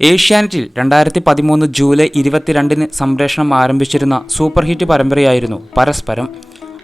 ഏഷ്യാനെറ്റിൽ രണ്ടായിരത്തി പതിമൂന്ന് ജൂലൈ ഇരുപത്തിരണ്ടിന് സംപ്രേഷണം ആരംഭിച്ചിരുന്ന സൂപ്പർ ഹിറ്റ് പരമ്പരയായിരുന്നു പരസ്പരം.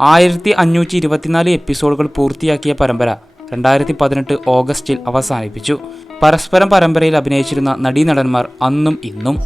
ആയിരത്തി അഞ്ഞൂറ്റി ഇരുപത്തിനാല് എപ്പിസോഡുകൾ പൂർത്തിയാക്കിയ പരമ്പര രണ്ടായിരത്തി പതിനെട്ട് ഓഗസ്റ്റിൽ അവസാനിപ്പിച്ചു. പരസ്പരം പരമ്പരയിൽ അഭിനയിച്ചിരുന്ന നടീനടന്മാർ അന്നും ഇന്നും.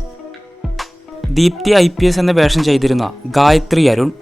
ദീപ്തി ഐ പി എസ് എന്ന വേഷം ചെയ്തിരുന്ന ഗായത്രി അരുൺ.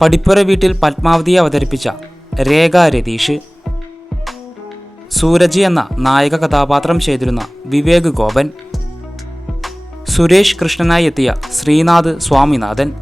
പടിപ്പുര വീട്ടിൽ പത്മാവതിയെ അവതരിപ്പിച്ച രേഖ രതീഷ് സൂരജ് എന്ന നായക കഥാപാത്രം ചെയ്തിരുന്ന വിവേക് ഗോപൻ. സുരേഷ് കൃഷ്ണനായി എത്തിയ ശ്രീനാഥ് സ്വാമിനാഥൻ.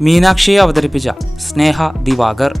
മീനാക്ഷിയെ അവതരിപ്പിച്ച സ്നേഹ ദിവാകർ.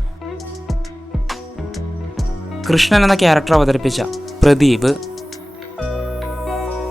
കൃഷ്ണൻ എന്ന ക്യാരക്ടർ അവതരിപ്പിച്ച പ്രദീപ്.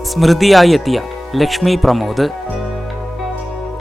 സ്മൃതിയായി എത്തിയ ലക്ഷ്മി പ്രമോദ്.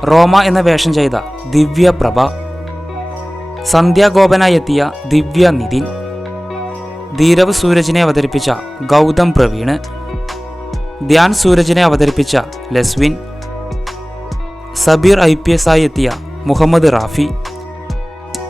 റോമ എന്ന വേഷം ചെയ്ത ദിവ്യ പ്രഭ. സന്ധ്യാഗോപനായി എത്തിയ ദിവ്യ നിതിൻ. ധീരവ് സൂരജിനെ അവതരിപ്പിച്ച ഗൗതം പ്രവീണ് ധ്യാൻ സൂരജിനെ അവതരിപ്പിച്ച Leswin Sabeer I P S ആയി എത്തിയ മുഹമ്മദ് റാഫി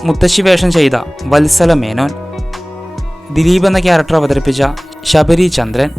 മുത്തശ്ശി വേഷം ചെയ്ത വത്സല മേനോൻ ദിലീപ് എന്ന ക്യാരക്ടർ അവതരിപ്പിച്ച ശബരി ചന്ദ്രൻ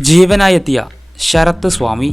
ജീവനായി എത്തിയ ശരത് സ്വാമി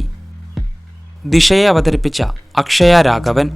ദിശയെ അവതരിപ്പിച്ച അക്ഷയ രാഘവൻ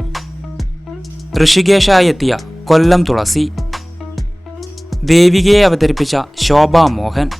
ഋഷികേശായി എത്തിയ കൊല്ലം തുളസി ദേവികയെ അവതരിപ്പിച്ച ശോഭ മോഹൻ.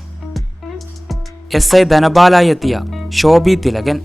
എസ് ഐ ധനപാലായി എത്തിയ ശോഭി തിലകൻ.